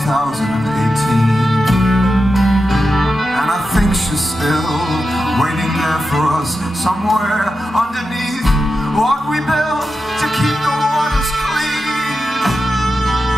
2018. And I think she's still waiting there for us Somewhere underneath what we built To keep the waters clean.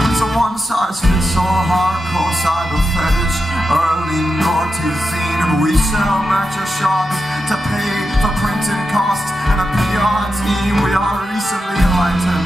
It's a one-size-fits-all hardcore cyber fetish Early naughty scene. And we sell matcha shots to pay for printing costs And a PR team we are recently enlightened.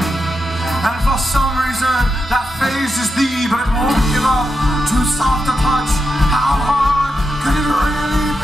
And for some reason that phases thee But it won't give up, too soft to touch How hard could it really be?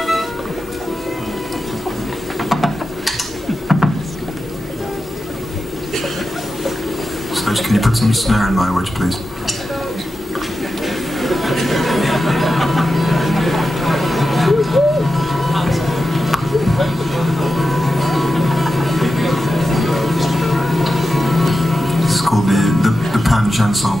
Sunshine.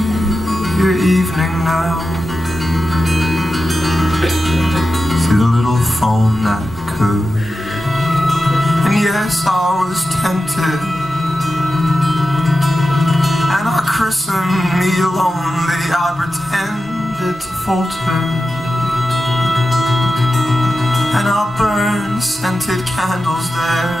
candles there.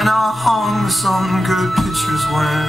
And I hung some good pictures where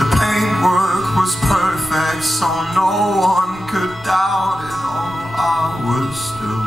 The paintwork was perfect So no one could doubt it. Oh, I was still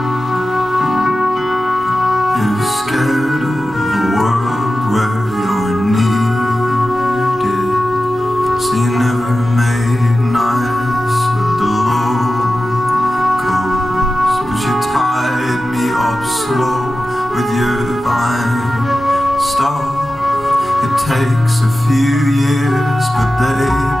few years, but they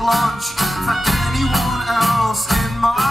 lunch for anyone else in my